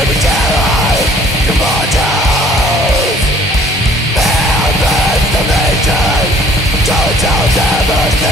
Every terror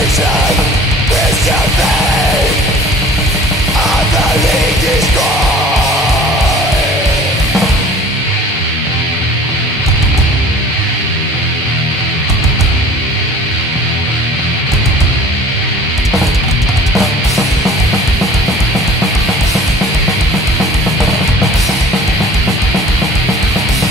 of